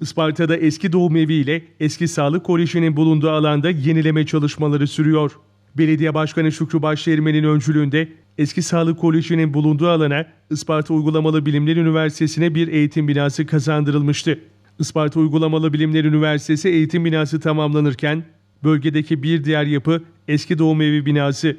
Isparta'da eski doğum evi ile eski sağlık kolejinin bulunduğu alanda yenileme çalışmaları sürüyor. Belediye Başkanı Şükrü Başdeğirmen'in öncülüğünde eski sağlık kolejinin bulunduğu alana Isparta Uygulamalı Bilimler Üniversitesi'ne bir eğitim binası kazandırılmıştı. Isparta Uygulamalı Bilimler Üniversitesi eğitim binası tamamlanırken bölgedeki bir diğer yapı eski doğum evi binası.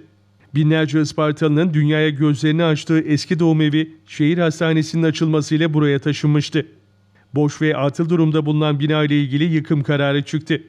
Binlerce Ispartalı'nın dünyaya gözlerini açtığı eski doğum evi şehir hastanesinin açılmasıyla buraya taşınmıştı. Boş ve atıl durumda bulunan bina ile ilgili yıkım kararı çıktı.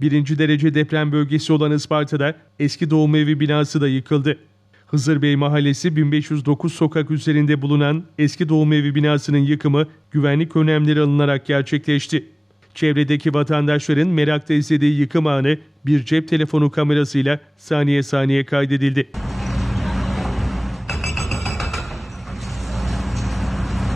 Birinci derece deprem bölgesi olan Isparta'da eski doğum evi binası da yıkıldı. Hızır Bey Mahallesi 1509 sokak üzerinde bulunan eski doğum evi binasının yıkımı güvenlik önlemleri alınarak gerçekleşti. Çevredeki vatandaşların merakla izlediği yıkım anı bir cep telefonu kamerasıyla saniye saniye kaydedildi.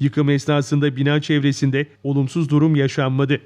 Yıkım esnasında bina çevresinde olumsuz durum yaşanmadı.